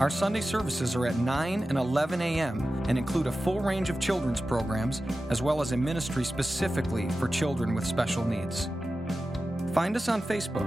Our Sunday services are at 9 and 11 a.m. and include a full range of children's programs, as well as a ministry specifically for children with special needs. Find us on Facebook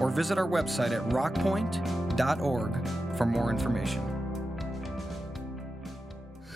or visit our website at rockpointe.org for more information.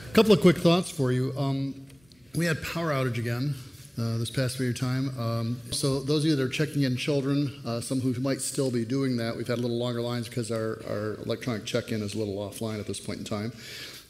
A couple of quick thoughts for you. Um, we had power outage again uh, this past period of time. Um, so those of you that are checking in children, uh, some who might still be doing that, we've had a little longer lines because our, our electronic check-in is a little offline at this point in time.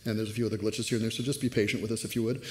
And there's a few other glitches here and there, so just be patient with us if you would.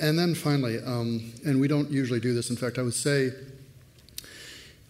And then finally, um, and we don't usually do this. In fact, I would say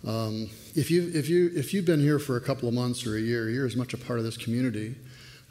um, if, you, if, you, if you've been here for a couple of months or a year, you're as much a part of this community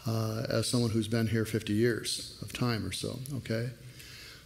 uh, as someone who's been here 50 years of time or so, okay?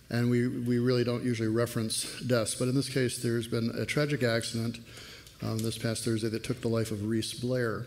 And we, we really don't usually reference deaths. But in this case, there's been a tragic accident um, this past Thursday that took the life of Reese Blair.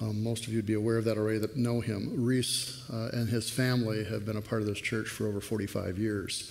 Um, most of you would be aware of that already that know him. Reese uh, and his family have been a part of this church for over 45 years.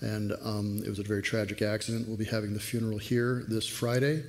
And um, it was a very tragic accident. We'll be having the funeral here this Friday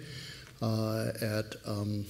uh, at um,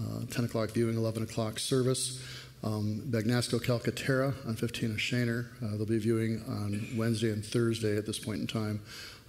uh, 10 o'clock viewing, 11 o'clock service. Um, Bagnasco Calcaterra on 15 of Schoenherr. Uh, they'll be viewing on Wednesday and Thursday at this point in time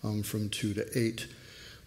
um, from 2 to 8.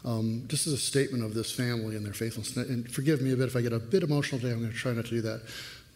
Um, this is a statement of this family and their faithfulness. And forgive me a bit if I get a bit emotional today. I'm going to try not to do that.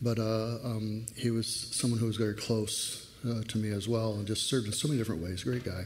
But uh, um, he was someone who was very close uh, to me as well and just served in so many different ways. Great guy.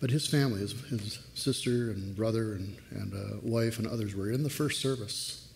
But his family, his, his sister and brother and, and uh, wife and others were in the first service.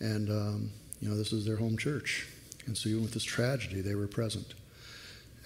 And, um, you know, this is their home church. And so, even with this tragedy, they were present.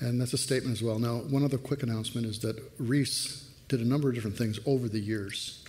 And that's a statement as well. Now, one other quick announcement is that Reese did a number of different things over the years.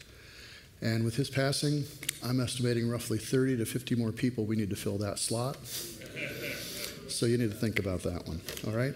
And with his passing, I'm estimating roughly 30 to 50 more people we need to fill that slot. So you need to think about that one, all right?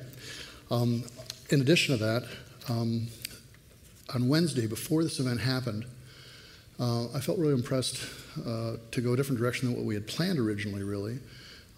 Um, in addition to that, um, on Wednesday, before this event happened, uh, I felt really impressed uh, to go a different direction than what we had planned originally, really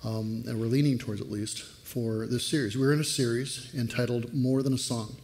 um, and we're leaning towards at least, for this series. We're in a series entitled More Than a Song.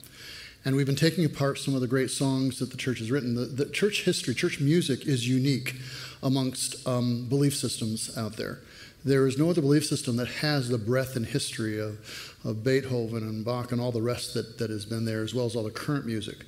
And we've been taking apart some of the great songs that the church has written. The, the church history, church music is unique amongst um, belief systems out there. There is no other belief system that has the breadth and history of, of Beethoven and Bach and all the rest that, that has been there, as well as all the current music.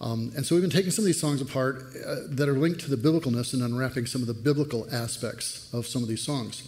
Um, and so we've been taking some of these songs apart uh, that are linked to the biblicalness and unwrapping some of the biblical aspects of some of these songs.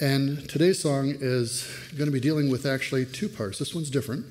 And today's song is going to be dealing with actually two parts. This one's different.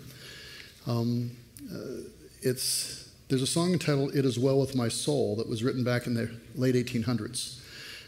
Um, uh, it's, there's a song entitled It Is Well With My Soul that was written back in the late 1800s.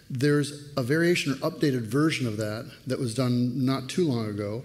There's a variation or updated version of that that was done not too long ago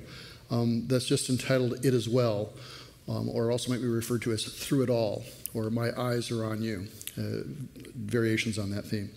um, that's just entitled It Is Well, um, or also might be referred to as Through It All, or My Eyes Are On You, uh, variations on that theme.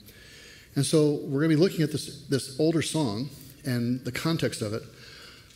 And so we're going to be looking at this, this older song and the context of it.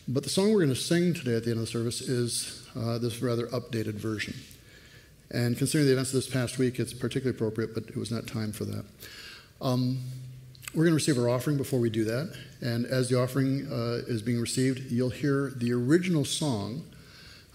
But the song we're going to sing today at the end of the service is uh, this rather updated version. And considering the events of this past week, it's particularly appropriate, but it was not time for that. Um, we're going to receive our offering before we do that. And as the offering uh, is being received, you'll hear the original song,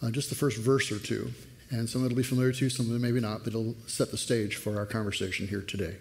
uh, just the first verse or two. And some of it will be familiar to you, some of it maybe not, but it'll set the stage for our conversation here today.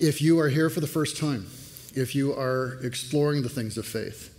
If you are here for the first time, if you are exploring the things of faith,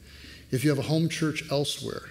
if you have a home church elsewhere,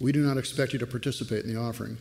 we do not expect you to participate in the offering.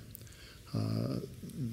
Uh,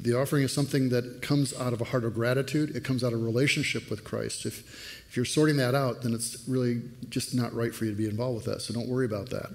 the offering is something that comes out of a heart of gratitude. It comes out of relationship with Christ. If, if you're sorting that out, then it's really just not right for you to be involved with that. So don't worry about that.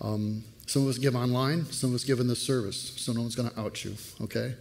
Um, some of us give online, some of us give in this service, so no one's going to out you, okay?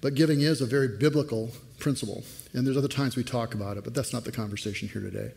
But giving is a very biblical principle. And there's other times we talk about it, but that's not the conversation here today.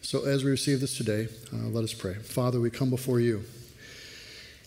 So as we receive this today, uh, let us pray. Father, we come before you.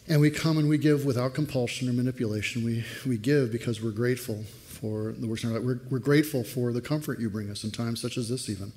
And we come and we give without compulsion or manipulation. We, we give because we're grateful for the works in our life. We're, we're grateful for the comfort you bring us in times such as this, even,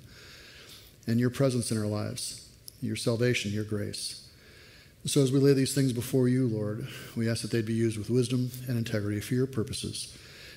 and your presence in our lives. your salvation, your grace. So as we lay these things before you, Lord, we ask that they'd be used with wisdom and integrity for your purposes.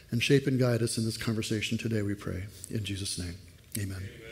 And shape and guide us in this conversation today, we pray. In Jesus' name, amen. amen.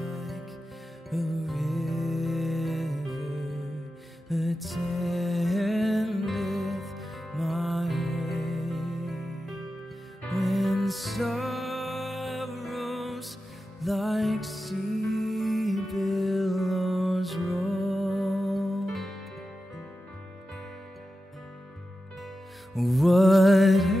What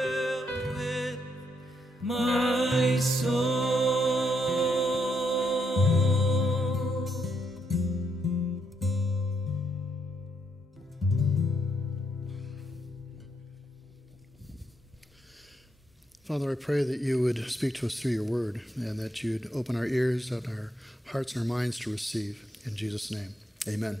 I pray that you would speak to us through your word and that you'd open our ears and our hearts and our minds to receive. In Jesus' name, amen.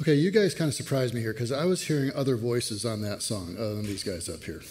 Okay, you guys kind of surprised me here because I was hearing other voices on that song other than these guys up here.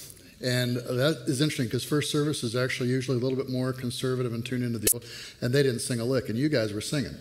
And that is interesting because first service is actually usually a little bit more conservative and tuned into the, old, and they didn't sing a lick, and you guys were singing.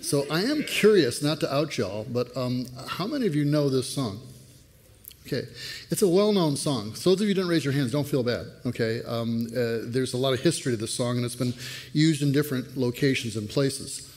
So I am curious, not to out y'all, but um, how many of you know this song? Okay, it's a well-known song. So those of you who didn't raise your hands, don't feel bad. Okay, um, uh, there's a lot of history to this song, and it's been used in different locations and places.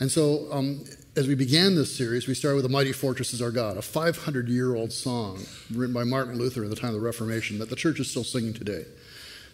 And so, um, as we began this series, we started with "A Mighty Fortress Is Our God," a 500-year-old song written by Martin Luther at the time of the Reformation that the church is still singing today.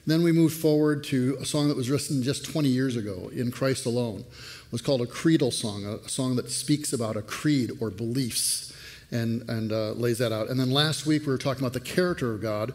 Then we moved forward to a song that was written just 20 years ago, "In Christ Alone." It was called a creedal song, a song that speaks about a creed or beliefs and, and uh, lays that out. And then last week we were talking about the character of God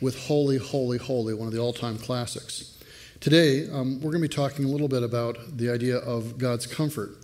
with Holy, Holy, Holy, one of the all time classics. Today um, we're going to be talking a little bit about the idea of God's comfort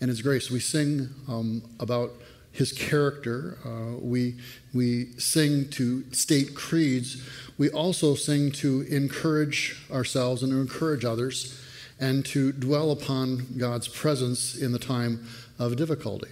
and His grace. We sing um, about His character, uh, we, we sing to state creeds, we also sing to encourage ourselves and to encourage others and to dwell upon God's presence in the time of difficulty.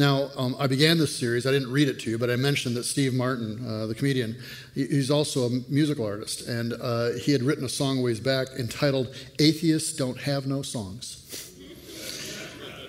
Now, um, I began this series, I didn't read it to you, but I mentioned that Steve Martin, uh, the comedian, he's also a musical artist, and uh, he had written a song ways back entitled Atheists Don't Have No Songs.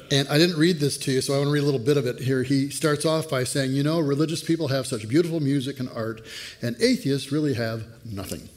And I didn't read this to you, so I want to read a little bit of it here. He starts off by saying, You know, religious people have such beautiful music and art, and atheists really have nothing.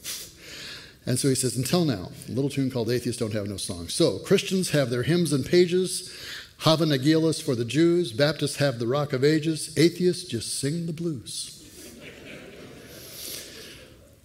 And so he says, Until now, a little tune called Atheists Don't Have No Songs. So Christians have their hymns and pages, Hava Nagila's for the Jews, Baptists have the Rock of Ages, atheists just sing the blues.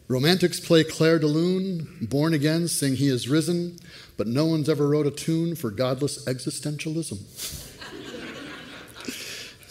Romantics play Clair de Lune, born again sing He is risen, but no one's ever wrote a tune for godless existentialism.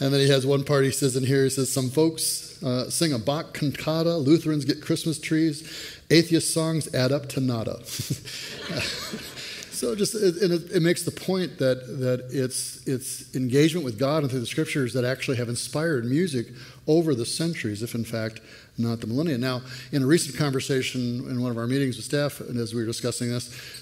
and then he has one part he says in here, he says, Some folks uh, sing a Bach cantata, Lutherans get Christmas trees, atheist songs add up to nada. So just it, it, it, makes the point that that it's it's engagement with God and through the scriptures that actually have inspired music over the centuries, if in fact not the millennia. Now, in a recent conversation in one of our meetings with staff, and as we were discussing this,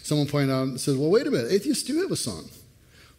someone pointed out and said, "Well, wait a minute, atheists do have a song.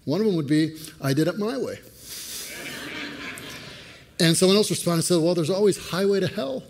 One of them would be, "I did it my way." and someone else responded and said, "Well, there's always Highway to Hell."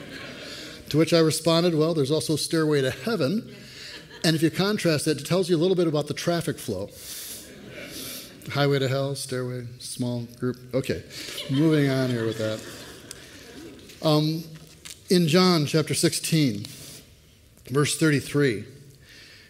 to which I responded, "Well, there's also Stairway to Heaven." And if you contrast it, it tells you a little bit about the traffic flow. Highway to hell, stairway, small group. Okay, moving on here with that. Um, in John chapter 16, verse 33, it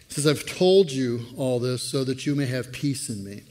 says, I've told you all this so that you may have peace in me.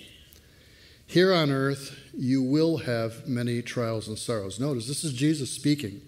Here on earth, you will have many trials and sorrows. Notice, this is Jesus speaking.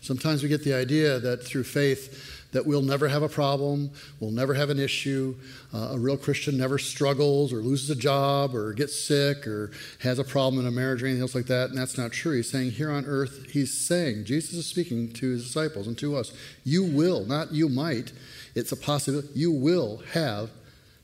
Sometimes we get the idea that through faith, that we'll never have a problem, we'll never have an issue. Uh, a real Christian never struggles or loses a job or gets sick or has a problem in a marriage or anything else like that. And that's not true. He's saying here on earth, he's saying, Jesus is speaking to his disciples and to us, you will, not you might, it's a possibility, you will have.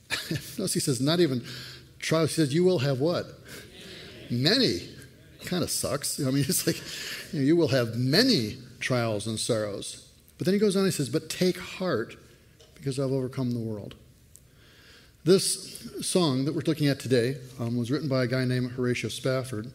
Notice he says, not even trials, he says, you will have what? Many. Kind of sucks. I mean, it's like, you, know, you will have many trials and sorrows. But then he goes on and he says, But take heart because I've overcome the world. This song that we're looking at today um, was written by a guy named Horatio Spafford.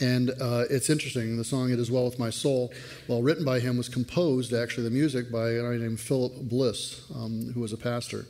And uh, it's interesting, the song It Is Well With My Soul, while written by him, was composed, actually, the music by a guy named Philip Bliss, um, who was a pastor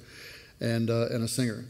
and, uh, and a singer.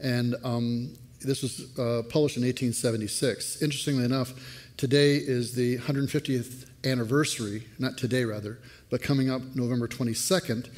And um, this was uh, published in 1876. Interestingly enough, today is the 150th anniversary, not today rather, but coming up November 22nd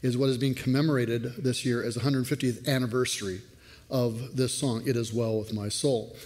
is what is being commemorated this year as the 150th anniversary of this song, It Is Well With My Soul.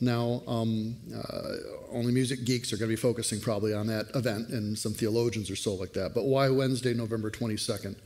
Now, um, uh, only music geeks are going to be focusing probably on that event, and some theologians or so like that. But why Wednesday, November 22nd?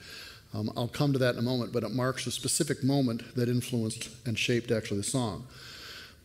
Um, I'll come to that in a moment, but it marks a specific moment that influenced and shaped actually the song.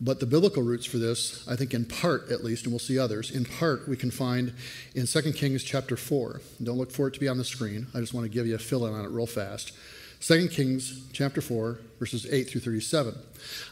But the biblical roots for this, I think in part at least, and we'll see others, in part we can find in 2 Kings chapter 4. Don't look for it to be on the screen. I just want to give you a fill in on it real fast. 2 Kings chapter 4, verses 8 through 37.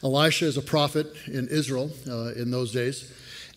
Elisha is a prophet in Israel uh, in those days,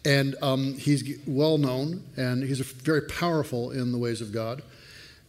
and um, he's well known and he's very powerful in the ways of God.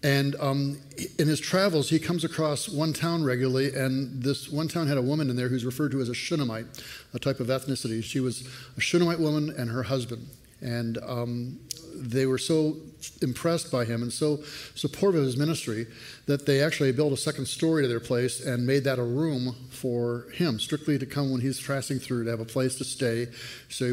And um, in his travels, he comes across one town regularly, and this one town had a woman in there who's referred to as a Shunammite, a type of ethnicity. She was a Shunammite woman and her husband. And um, they were so impressed by him and so supportive of his ministry that they actually built a second story to their place and made that a room for him, strictly to come when he's passing through to have a place to stay, so he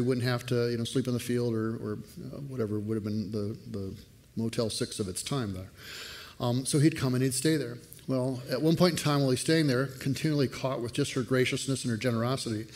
wouldn't have to, you know, sleep in the field or, or uh, whatever would have been the, the Motel 6 of its time there. Um, so he'd come and he'd stay there. Well, at one point in time while he's staying there, continually caught with just her graciousness and her generosity,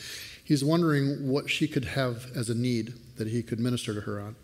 he's wondering what she could have as a need that he could minister to her on.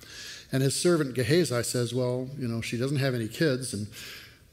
And his servant Gehazi says, Well, you know, she doesn't have any kids, and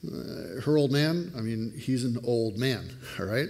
uh, her old man, I mean, he's an old man, all right?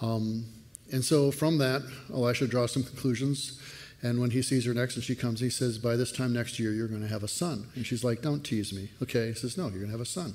Um, and so from that, Elisha draws some conclusions and when he sees her next and she comes, he says, By this time next year, you're going to have a son. And she's like, Don't tease me. Okay. He says, No, you're going to have a son.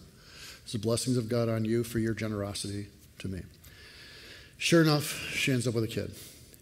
It's the blessings of God on you for your generosity to me. Sure enough, she ends up with a kid.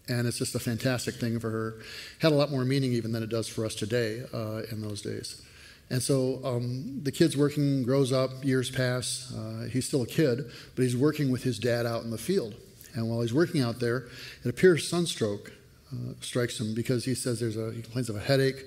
And it's just a fantastic thing for her. Had a lot more meaning even than it does for us today uh, in those days. And so um, the kid's working, grows up, years pass. Uh, he's still a kid, but he's working with his dad out in the field. And while he's working out there, it appears sunstroke uh, strikes him because he says there's a, he complains of a headache,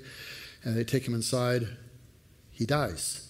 and they take him inside. He dies.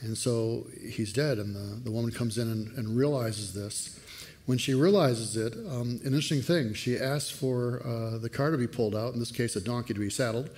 And so he's dead, and the, the woman comes in and, and realizes this. When she realizes it, um, an interesting thing, she asks for uh, the car to be pulled out, in this case, a donkey to be saddled,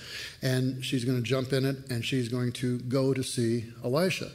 and she's going to jump in it and she's going to go to see Elisha.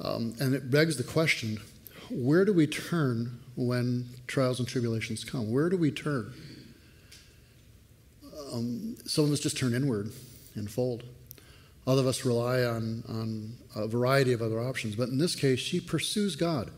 Um, and it begs the question where do we turn when trials and tribulations come? Where do we turn? Um, some of us just turn inward and fold. Other of us rely on, on a variety of other options. But in this case, she pursues God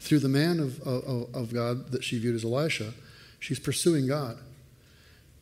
through the man of, of, of God that she viewed as Elisha. She's pursuing God.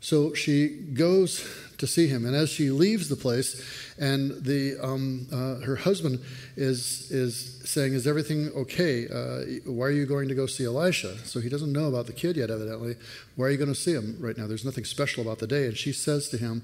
So she goes to see him, and as she leaves the place, and the um, uh, her husband is is saying, "Is everything okay? Uh, why are you going to go see Elisha?" So he doesn't know about the kid yet, evidently. Why are you going to see him right now? There's nothing special about the day, and she says to him,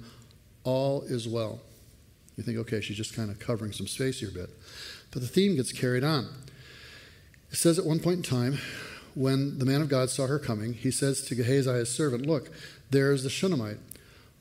"All is well." You think, okay, she's just kind of covering some space here a bit, but the theme gets carried on. It says at one point in time, when the man of God saw her coming, he says to Gehazi, his servant, Look, there is the Shunammite.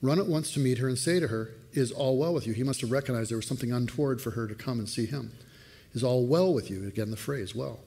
Run at once to meet her and say to her, Is all well with you? He must have recognized there was something untoward for her to come and see him. Is all well with you? Again, the phrase, well.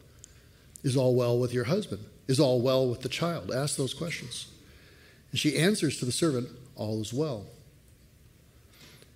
Is all well with your husband? Is all well with the child? Ask those questions. And she answers to the servant, All is well.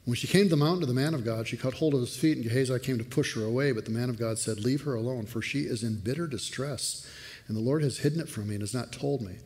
When she came to the mountain to the man of God, she caught hold of his feet, and Gehazi came to push her away. But the man of God said, Leave her alone, for she is in bitter distress, and the Lord has hidden it from me and has not told me.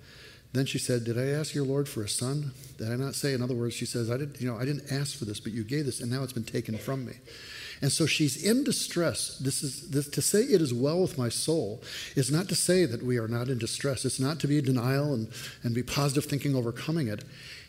Then she said, Did I ask your Lord for a son? Did I not say? In other words, she says, I didn't, you know, I didn't ask for this, but you gave this, and now it's been taken from me. And so she's in distress. This is this, to say it is well with my soul is not to say that we are not in distress. It's not to be denial and, and be positive thinking overcoming it.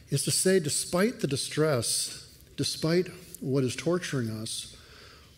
It's to say, despite the distress, despite what is torturing us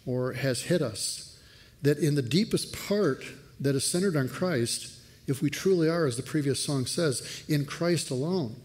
or has hit us, that in the deepest part that is centered on Christ, if we truly are, as the previous song says, in Christ alone,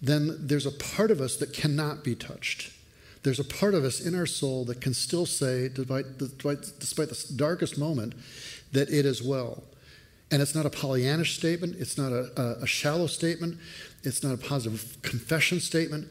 then there's a part of us that cannot be touched. There's a part of us in our soul that can still say, despite, the darkest moment, that it is well. And it's not a Pollyannish statement, it's not a, a, a shallow statement, it's not a positive confession statement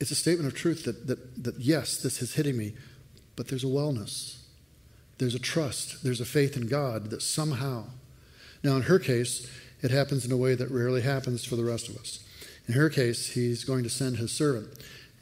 it's a statement of truth that, that, that yes, this is hitting me, but there's a wellness. There's a trust. There's a faith in God that somehow. Now, in her case, it happens in a way that rarely happens for the rest of us. In her case, he's going to send his servant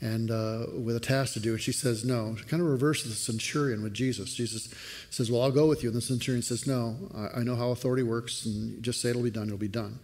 and uh, with a task to do, and she says no. She kind of reverses the centurion with Jesus. Jesus says, "Well, I'll go with you," and the centurion says, "No, I, I know how authority works, and just say it'll be done. It'll be done."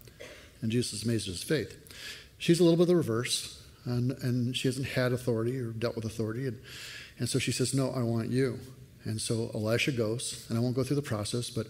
And Jesus is amazed at his faith. She's a little bit of the reverse and, and she hasn't had authority or dealt with authority. And, and so she says, No, I want you. And so Elisha goes, and I won't go through the process, but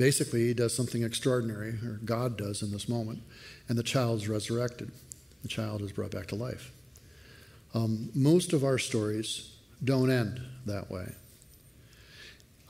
basically he does something extraordinary, or God does in this moment, and the child's resurrected. The child is brought back to life. Um, most of our stories don't end that way.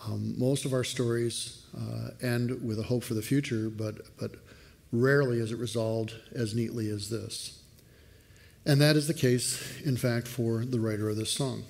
Um, most of our stories uh, end with a hope for the future, but, but rarely is it resolved as neatly as this. And that is the case, in fact, for the writer of this song.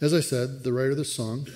As I said, the writer of this song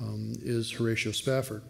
um, is Horatio Spafford.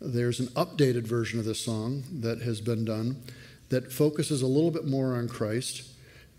There's an updated version of this song that has been done that focuses a little bit more on Christ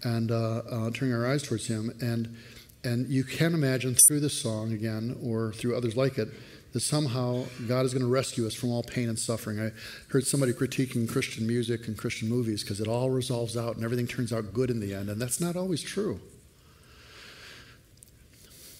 and uh, uh, turning our eyes towards Him. And, and you can imagine through this song again, or through others like it, that somehow God is going to rescue us from all pain and suffering. I heard somebody critiquing Christian music and Christian movies because it all resolves out and everything turns out good in the end, and that's not always true.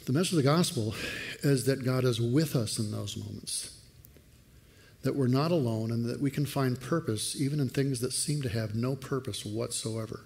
The message of the gospel is that God is with us in those moments, that we're not alone, and that we can find purpose even in things that seem to have no purpose whatsoever.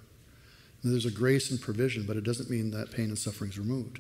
And there's a grace and provision, but it doesn't mean that pain and suffering is removed.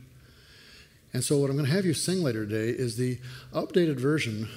And so, what I'm going to have you sing later today is the updated version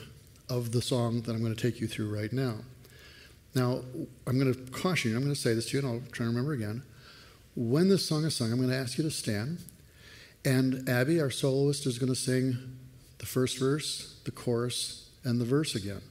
of the song that I'm going to take you through right now. Now, I'm going to caution you, I'm going to say this to you, and I'll try to remember again. When this song is sung, I'm going to ask you to stand, and Abby, our soloist, is going to sing the first verse, the chorus, and the verse again.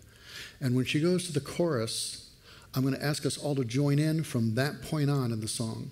And when she goes to the chorus, I'm going to ask us all to join in from that point on in the song.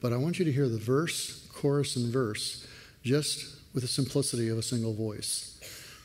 But I want you to hear the verse, chorus, and verse just with the simplicity of a single voice.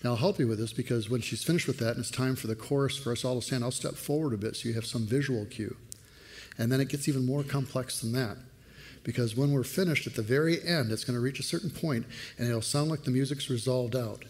Now, I'll help you with this because when she's finished with that and it's time for the chorus for us all to stand, I'll step forward a bit so you have some visual cue. And then it gets even more complex than that. Because when we're finished at the very end, it's going to reach a certain point and it'll sound like the music's resolved out.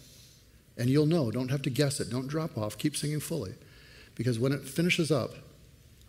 And you'll know, don't have to guess it, don't drop off, keep singing fully. because when it finishes up,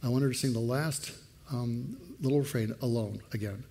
I want her to sing the last um, little refrain alone again.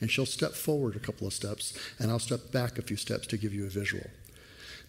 And she'll step forward a couple of steps, and I'll step back a few steps to give you a visual.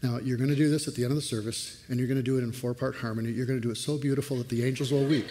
Now, you're going to do this at the end of the service, and you're going to do it in four part harmony. You're going to do it so beautiful that the angels will weep.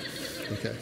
Okay?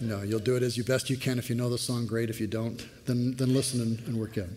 No, you'll do it as you best you can. If you know the song, great. If you don't, then, then listen and, and work in.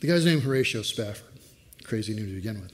The guy's name Horatio Spafford. Crazy name to begin with.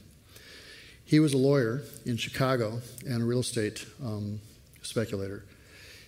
He was a lawyer in Chicago and a real estate um, speculator.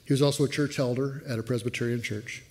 He was also a church elder at a Presbyterian church.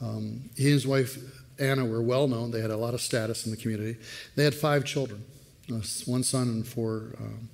Um, he and his wife Anna were well known. They had a lot of status in the community. They had five children uh, one son and four, um,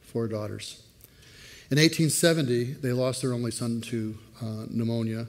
four daughters. In 1870, they lost their only son to uh, pneumonia.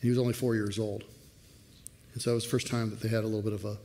He was only four years old. And so it was the first time that they had a little bit of a.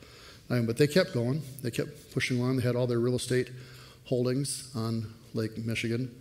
But they kept going. They kept pushing on. They had all their real estate holdings on Lake Michigan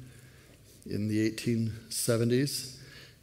in the 1870s.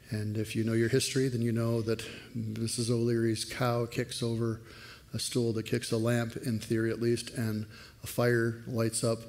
And if you know your history, then you know that Mrs. O'Leary's cow kicks over a stool that kicks a lamp, in theory at least, and a fire lights up,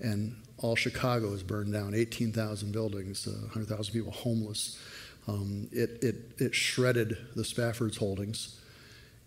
and all Chicago is burned down 18,000 buildings, uh, 100,000 people homeless. Um, it, it, it shredded the Spafford's holdings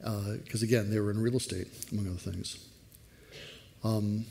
because, uh, again, they were in real estate, among other things. Um,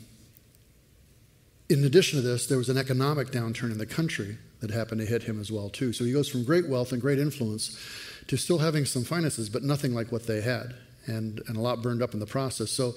in addition to this, there was an economic downturn in the country that happened to hit him as well too. So he goes from great wealth and great influence to still having some finances, but nothing like what they had, and, and a lot burned up in the process. So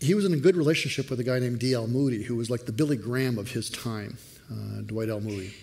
he was in a good relationship with a guy named D.L. Moody, who was like the Billy Graham of his time, uh, Dwight L. Moody.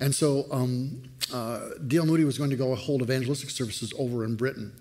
And so um, uh, D.L. Moody was going to go hold evangelistic services over in Britain.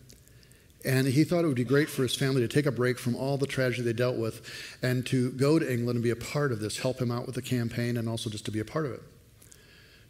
And he thought it would be great for his family to take a break from all the tragedy they dealt with and to go to England and be a part of this, help him out with the campaign, and also just to be a part of it.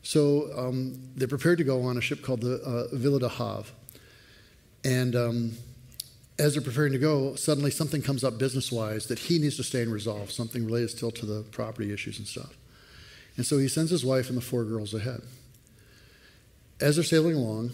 So um, they prepared to go on a ship called the uh, Ville du Havre. And um, as they're preparing to go, suddenly something comes up business wise that he needs to stay and resolve, something related still to the property issues and stuff. And so he sends his wife and the four girls ahead. As they're sailing along,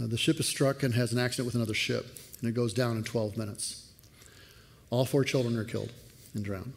uh, the ship is struck and has an accident with another ship, and it goes down in 12 minutes. All four children are killed and drowned.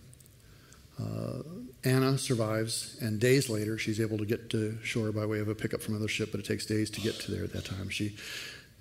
Uh, Anna survives, and days later, she's able to get to shore by way of a pickup from another ship, but it takes days to get to there at that time. She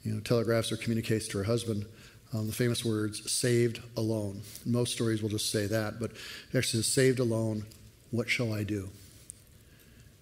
you know, telegraphs or communicates to her husband um, the famous words, saved alone. Most stories will just say that, but it actually says, saved alone, what shall I do?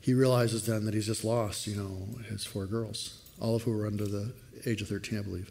He realizes then that he's just lost, you know, his four girls, all of who were under the age of 13, I believe.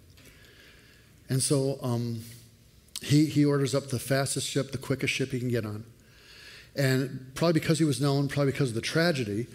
And so um, he, he orders up the fastest ship, the quickest ship he can get on and probably because he was known, probably because of the tragedy,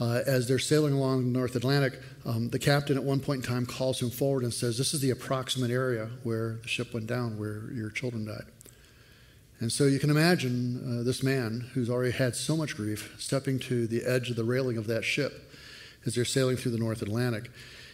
uh, as they're sailing along the North Atlantic, um, the captain at one point in time calls him forward and says, This is the approximate area where the ship went down, where your children died. And so you can imagine uh, this man who's already had so much grief stepping to the edge of the railing of that ship as they're sailing through the North Atlantic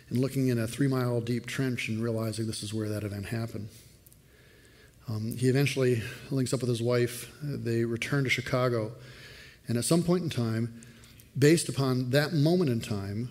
and looking in a three mile deep trench and realizing this is where that event happened. Um, he eventually links up with his wife. They return to Chicago. And at some point in time, based upon that moment in time,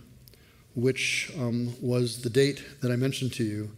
which um, was the date that I mentioned to you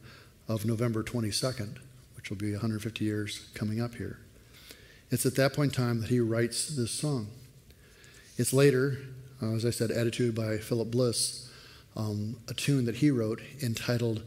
of November 22nd, which will be 150 years coming up here, it's at that point in time that he writes this song. It's later, uh, as I said, Attitude by Philip Bliss, um, a tune that he wrote entitled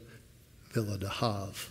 Ville du Havre,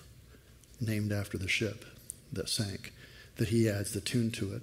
named after the ship that sank, that he adds the tune to it.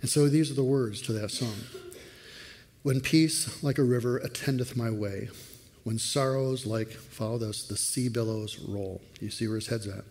And so these are the words to that song. When peace like a river attendeth my way, when sorrows like, follow this, the sea billows roll. You see where his head's at.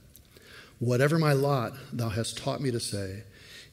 Whatever my lot, thou hast taught me to say,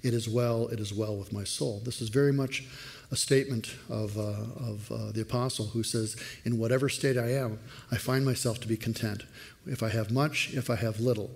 it is well, it is well with my soul. This is very much a statement of, uh, of uh, the apostle who says, In whatever state I am, I find myself to be content. If I have much, if I have little,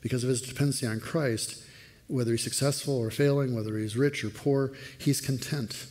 because of his dependency on Christ, whether he's successful or failing, whether he's rich or poor, he's content.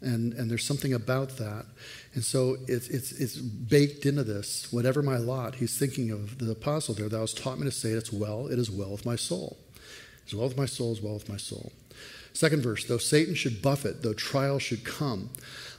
And, and there's something about that. And so it's, it's, it's baked into this. Whatever my lot, he's thinking of the apostle there. Thou hast taught me to say, It's well, it is well with my soul. It's well with my soul, it's well with my soul. Second verse, though Satan should buffet, though trial should come,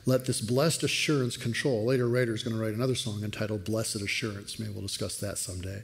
let this blessed assurance control. Later, writer is going to write another song entitled Blessed Assurance. Maybe we'll discuss that someday.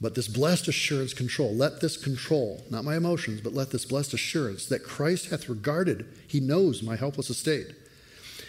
But this blessed assurance control, let this control, not my emotions, but let this blessed assurance that Christ hath regarded, he knows my helpless estate,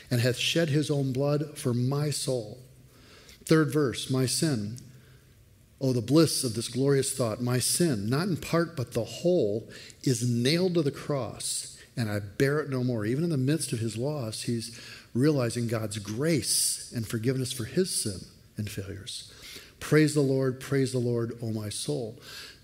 and hath shed his own blood for my soul. Third verse, my sin. Oh, the bliss of this glorious thought. My sin, not in part, but the whole, is nailed to the cross, and I bear it no more. Even in the midst of his loss, he's realizing God's grace and forgiveness for his sin and failures. Praise the Lord, praise the Lord, O my soul.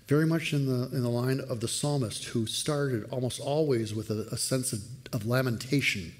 Very much in the, in the line of the psalmist who started almost always with a, a sense of, of, lamentation,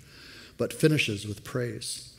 but finishes with praise.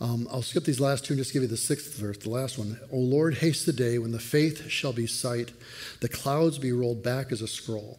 Um, I'll skip these last two and just give you the sixth verse, the last one. O Lord, haste the day when the faith shall be sight, the clouds be rolled back as a scroll.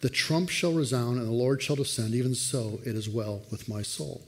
The trump shall resound and the Lord shall descend. Even so, it is well with my soul.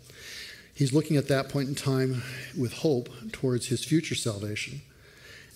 He's looking at that point in time with hope towards his future salvation.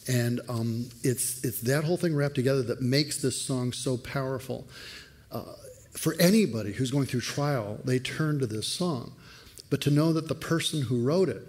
And um, it's, it's that whole thing wrapped together that makes this song so powerful. Uh, for anybody who's going through trial, they turn to this song. But to know that the person who wrote it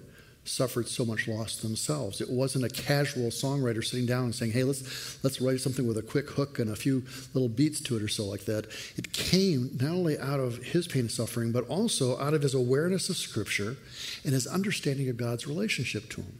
suffered so much loss themselves. It wasn't a casual songwriter sitting down and saying, hey, let's, let's write something with a quick hook and a few little beats to it or so like that. It came not only out of his pain and suffering, but also out of his awareness of Scripture and his understanding of God's relationship to him.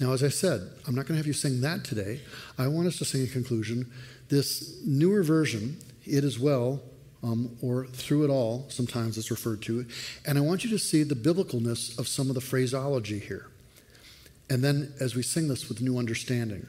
Now, as I said, I'm not going to have you sing that today. I want us to sing in conclusion this newer version, It Is Well, um, or Through It All, sometimes it's referred to. And I want you to see the biblicalness of some of the phraseology here. And then as we sing this with new understanding.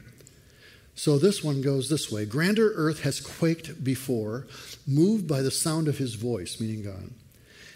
So this one goes this way Grander earth has quaked before, moved by the sound of his voice, meaning God.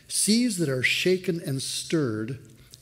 Seas that are shaken and stirred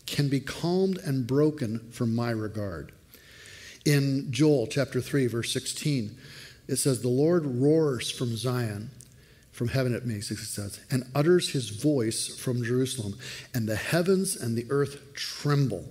can be calmed and broken from my regard. In Joel chapter 3, verse 16, it says, The Lord roars from Zion, from heaven it makes, it says, and utters his voice from Jerusalem, and the heavens and the earth tremble.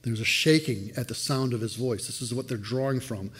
There's a shaking at the sound of his voice. This is what they're drawing from.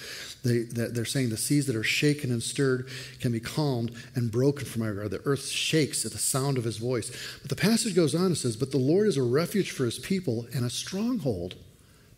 They, they're saying the seas that are shaken and stirred can be calmed and broken from my. The earth shakes at the sound of his voice. But the passage goes on and says, But the Lord is a refuge for his people and a stronghold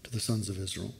to the sons of Israel.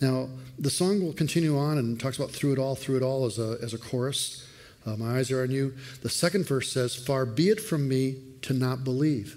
Now, the song will continue on and talks about through it all, through it all as a, as a chorus. Uh, my eyes are on you. The second verse says, Far be it from me to not believe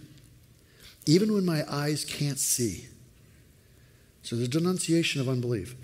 even when my eyes can't see. So there's denunciation of unbelief.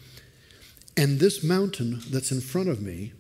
And this mountain that's in front of me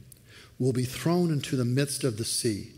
will be thrown into the midst of the sea.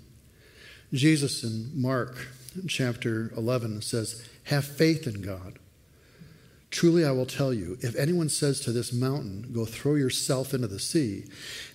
Jesus in Mark chapter 11 says, Have faith in God. Truly, I will tell you, if anyone says to this mountain, Go throw yourself into the sea,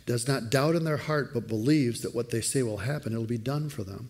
does not doubt in their heart, but believes that what they say will happen, it'll be done for them.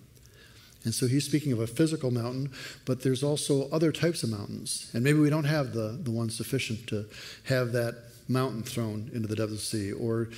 And so he's speaking of a physical mountain, but there's also other types of mountains. And maybe we don't have the, the one sufficient to have that mountain thrown into the depths of the sea, or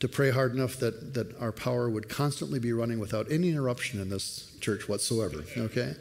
to pray hard enough that, that our power would constantly be running without any interruption in this church whatsoever. Okay?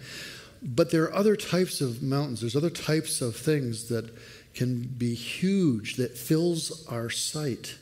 But there are other types of mountains, there's other types of things that can be huge, that fills our sight.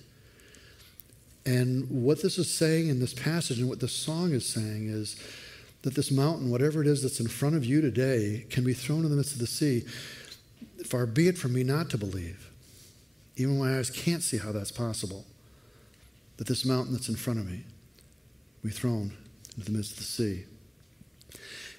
And what this is saying in this passage and what the song is saying is that this mountain, whatever it is that's in front of you today, can be thrown in the midst of the sea. Far be it from me not to believe, even my eyes can't see how that's possible, that this mountain that's in front of me be thrown into the midst of the sea.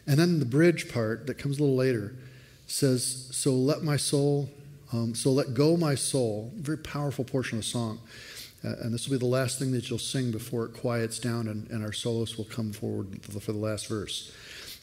And then the bridge part that comes a little later says, So let my soul, um, so let go my soul, very powerful portion of the song. Uh, and this will be the last thing that you'll sing before it quiets down and, and our soloist will come forward for the, for the last verse.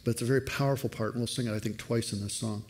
But it's a very powerful part, and we'll sing it, I think, twice in this song.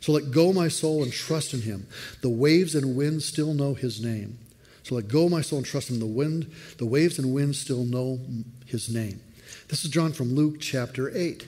So let go my soul and trust in him. The waves and winds still know his name. So let go my soul and trust in the wind. The waves and winds still know his name. This is drawn from Luke chapter 8,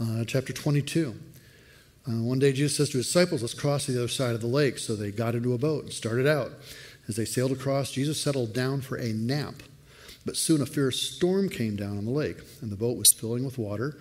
uh, chapter 22. Uh, one day Jesus says to his disciples, Let's cross to the other side of the lake. So they got into a boat and started out. As they sailed across, Jesus settled down for a nap. But soon a fierce storm came down on the lake, and the boat was filling with water,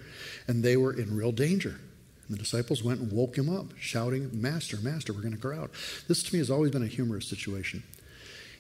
and they were in real danger. And the disciples went and woke him up, shouting, Master, Master, we're going to drown. This to me has always been a humorous situation.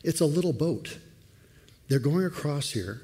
It's a little boat. They're going across here,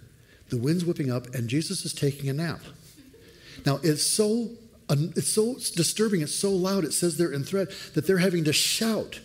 the wind's whipping up, and Jesus is taking a nap. Now, it's so, it's so disturbing, it's so loud, it says they're in threat that they're having to shout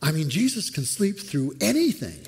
I mean, Jesus can sleep through anything.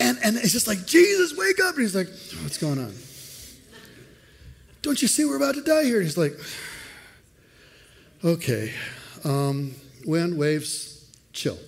and, and it's just like, Jesus, wake up. And he's like, What's going on? Don't you see we're about to die here? And he's like, Okay. Um, wind, waves, chill.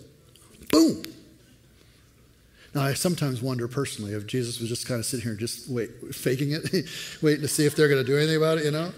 Boom. Now, I sometimes wonder personally if Jesus was just kind of sitting here just wait, faking it, waiting to see if they're going to do anything about it, you know?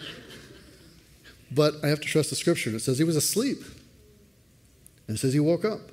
But I have to trust the scripture. It says he was asleep. And it says he woke up.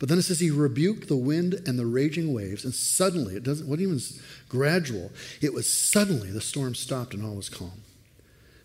But then it says he rebuked the wind and the raging waves, and suddenly, it doesn't, wasn't even gradual, it was suddenly the storm stopped and all was calm.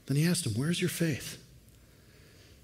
Then he asked him, Where's your faith?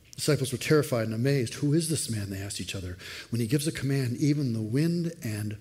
The disciples were terrified and amazed. Who is this man? They asked each other. When he gives a command, even the wind and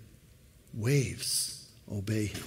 waves obey him.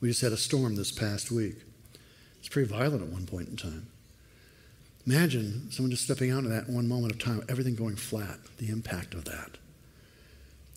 We just had a storm this past week. It's pretty violent at one point in time. Imagine someone just stepping out of that one moment of time, everything going flat, the impact of that.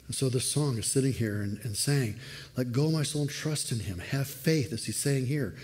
And so this song is sitting here and, and saying, Let go, my soul, and trust in him. Have faith, as he's saying here.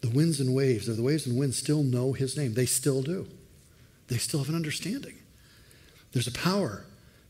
The winds and waves, or the waves and winds still know his name. They still do. They still have an understanding. There's a power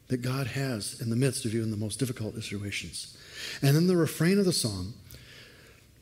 that God has in the midst of you in the most difficult situations. And then the refrain of the song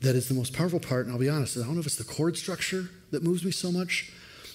that is the most powerful part, and I'll be honest, I don't know if it's the chord structure that moves me so much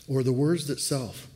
or the words itself,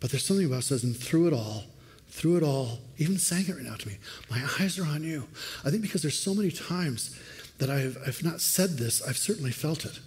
but there's something about it says, and through it all, through it all, even sang it right now to me, my eyes are on you. I think because there's so many times that I've, I've not said this, I've certainly felt it.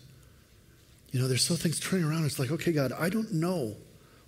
You know, there's so things turning around. It's like, okay, God, I don't know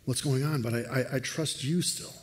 what's going on, but I, I, I trust you still.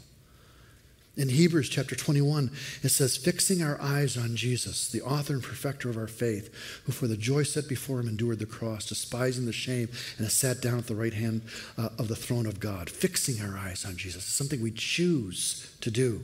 In Hebrews chapter 21, it says, Fixing our eyes on Jesus, the author and perfecter of our faith, who for the joy set before him endured the cross, despising the shame, and has sat down at the right hand uh, of the throne of God. Fixing our eyes on Jesus is something we choose to do.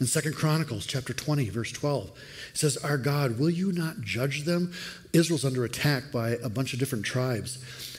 In Second Chronicles chapter 20, verse 12, it says, Our God, will you not judge them? Israel's under attack by a bunch of different tribes.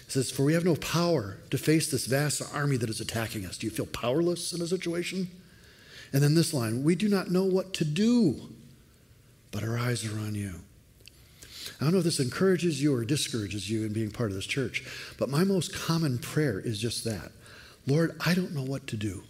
It says, For we have no power to face this vast army that is attacking us. Do you feel powerless in a situation? And then this line we do not know what to do, but our eyes are on you. I don't know if this encourages you or discourages you in being part of this church, but my most common prayer is just that Lord, I don't know what to do.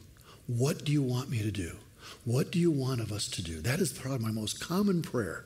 What do you want me to do? What do you want of us to do? That is probably my most common prayer.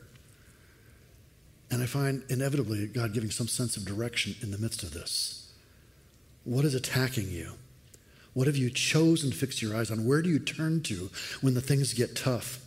And I find inevitably God giving some sense of direction in the midst of this. What is attacking you? What have you chosen to fix your eyes on? Where do you turn to when the things get tough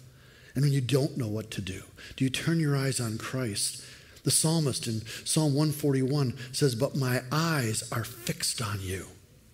and when you don't know what to do? Do you turn your eyes on Christ? The psalmist in Psalm 141 says, But my eyes are fixed on you,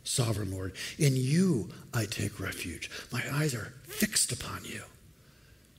sovereign Lord. In you I take refuge. My eyes are fixed upon you.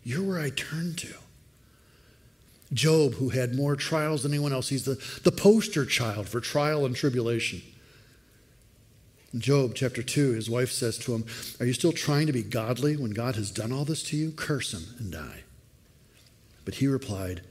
You're where I turn to. Job, who had more trials than anyone else, he's the, the poster child for trial and tribulation. Job chapter 2, his wife says to him, Are you still trying to be godly when God has done all this to you? Curse him and die. But he replied,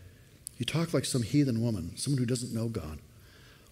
You talk like some heathen woman, someone who doesn't know God.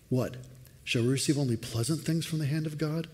What? Shall we receive only pleasant things from the hand of God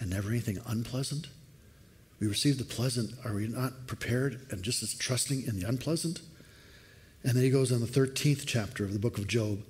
and never anything unpleasant? We receive the pleasant. Are we not prepared and just as trusting in the unpleasant? And then he goes on the 13th chapter of the book of Job.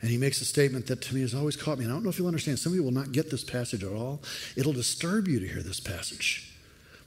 And he makes a statement that to me has always caught me. And I don't know if you'll understand. Some of you will not get this passage at all. It'll disturb you to hear this passage.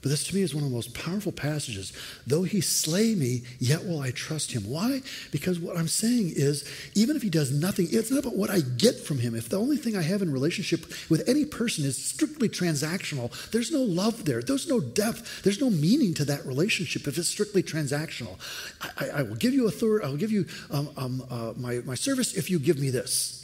But this to me is one of the most powerful passages. Though he slay me, yet will I trust him. Why? Because what I'm saying is, even if he does nothing, it's not about what I get from him. If the only thing I have in relationship with any person is strictly transactional, there's no love there. There's no depth. There's no meaning to that relationship if it's strictly transactional. I, I, I will give you authority. I'll give you um, um, uh, my, my service if you give me this.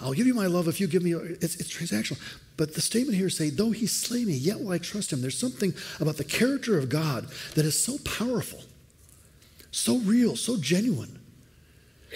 I'll give you my love if you give me. It's, it's transactional. But the statement here is saying, though he slay me, yet will I trust him. There's something about the character of God that is so powerful, so real, so genuine,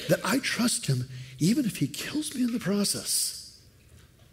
that I trust him even if he kills me in the process.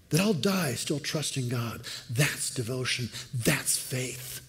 That I'll die still trusting God. That's devotion. That's faith.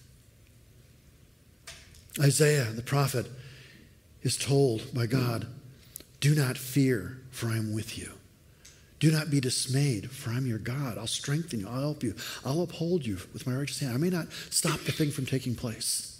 Isaiah, the prophet, is told by God, Do not fear, for I am with you. Do not be dismayed, for I'm your God. I'll strengthen you. I'll help you. I'll uphold you with my righteous hand. I may not stop the thing from taking place.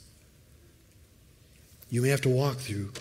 You may have to walk through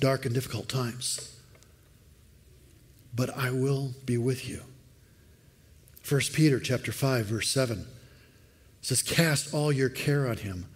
dark and difficult times, but I will be with you. 1 Peter chapter 5 verse 7 says, Cast all your care on him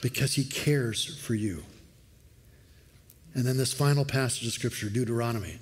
because he cares for you. And then this final passage of Scripture, Deuteronomy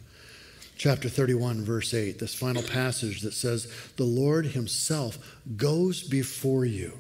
chapter 31, verse 8, this final passage that says, The Lord himself goes before you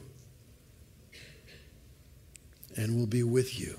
and will be with you.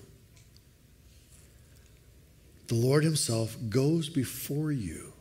The Lord himself goes before you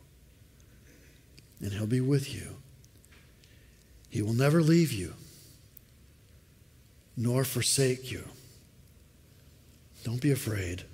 and he'll be with you. He will never leave you nor forsake you. Don't be afraid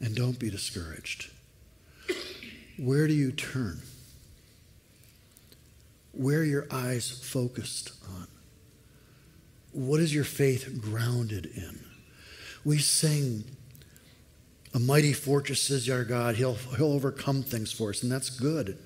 and don't be discouraged. Where do you turn? Where are your eyes focused on? What is your faith grounded in? We sing, A mighty fortress is our God. He'll, he'll overcome things for us, and that's good.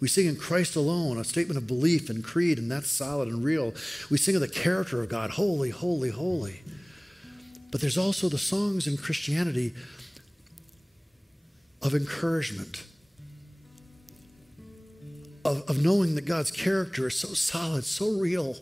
We sing in Christ alone, a statement of belief and creed, and that's solid and real. We sing of the character of God, holy, holy, holy. But there's also the songs in Christianity of encouragement, of, of knowing that God's character is so solid, so real,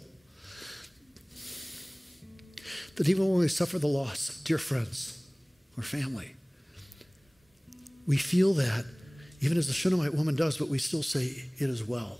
that even when we suffer the loss of dear friends or family, we feel that even as the Shunammite woman does, but we still say, It is well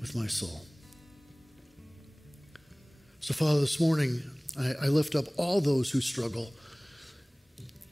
with my soul. So, Father, this morning, I, I lift up all those who struggle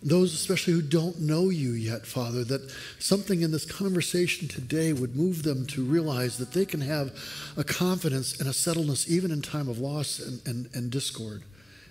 those especially who don't know you yet, Father, that something in this conversation today would move them to realize that they can have a confidence and a settledness even in time of loss and, and, and discord,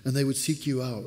and they would seek you out.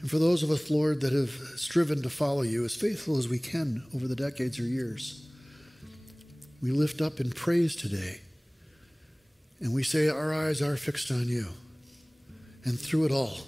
And for those of us, Lord, that have striven to follow you as faithful as we can over the decades or years, we lift up in praise today. And we say our eyes are fixed on you. And through it all,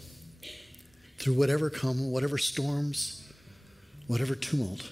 through whatever come, whatever storms, whatever tumult,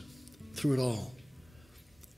through it all,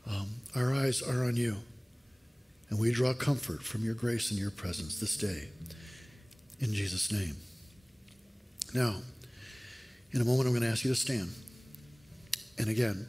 um, our eyes are on you. And we draw comfort from your grace and your presence this day. In Jesus' name. Now, in a moment, I'm going to ask you to stand. And again,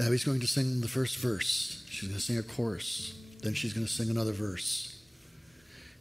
Abby's going to sing the first verse. She's going to sing a chorus. Then she's going to sing another verse.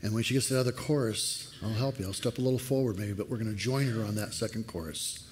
And when she gets to the other chorus, I'll help you. I'll step a little forward maybe, but we're going to join her on that second chorus.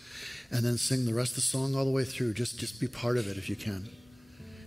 And then sing the rest of the song all the way through. Just, just be part of it if you can.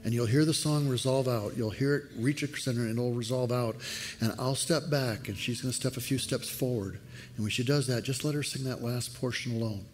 And you'll hear the song resolve out. You'll hear it reach a center and it'll resolve out. And I'll step back and she's going to step a few steps forward. And when she does that, just let her sing that last portion alone.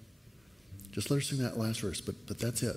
Just let her sing that last verse, but, but that's it.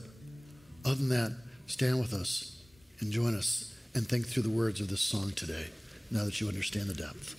Other than that, stand with us and join us and think through the words of this song today now that you understand the depth.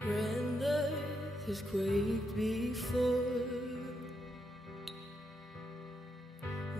Grand earth has quaked before,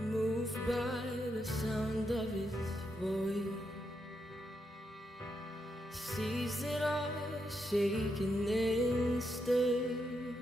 moved by the sound of his voice. Sees it all shaken and stirred,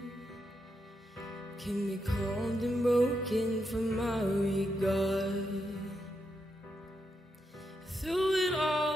can be calmed and broken from my regard. Through it all,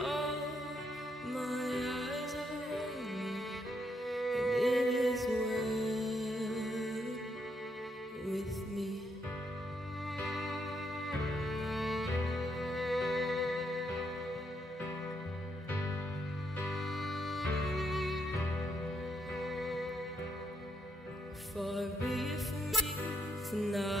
to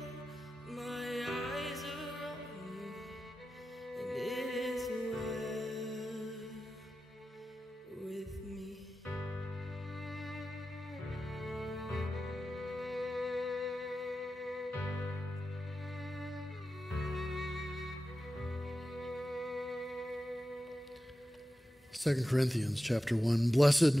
2 Corinthians chapter 1. Blessed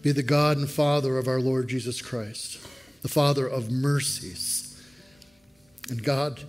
be the God and Father of our Lord Jesus Christ, the Father of mercies, and God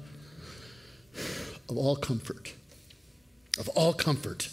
of all comfort, of all comfort,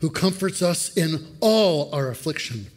who comforts us in all our affliction,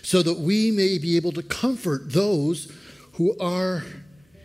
so that we may be able to comfort those who are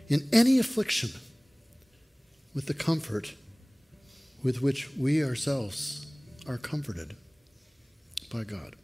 in any affliction with the comfort with which we ourselves are comforted by God.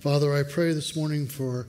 Father, I pray this morning for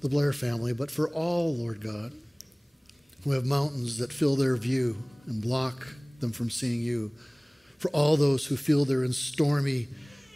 the Blair family, but for all, Lord God, who have mountains that fill their view and block them from seeing you, for all those who feel they're in stormy,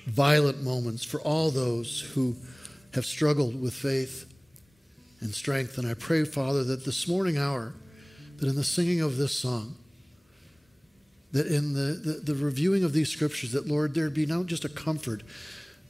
violent moments, for all those who have struggled with faith and strength. And I pray, Father, that this morning hour, that in the singing of this song, that in the, the, the, reviewing of these scriptures, that Lord, there'd be not just a comfort,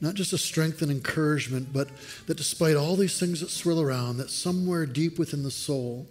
not just a strength and encouragement, but that despite all these things that swirl around, that somewhere deep within the soul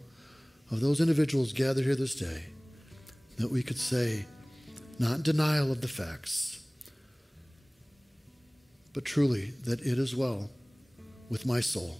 of those individuals gathered here this day, that we could say, not denial of the facts, but truly that it is well with my soul.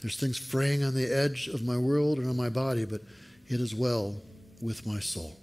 There's things fraying on the edge of my world and on my body, but it is well with my soul.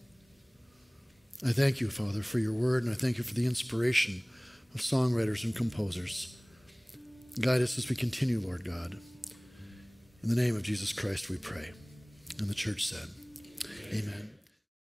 I thank you, Father, for your word, and I thank you for the inspiration of songwriters and composers. Guide us as we continue, Lord God. In the name of Jesus Christ, we pray. And the church said, Amen.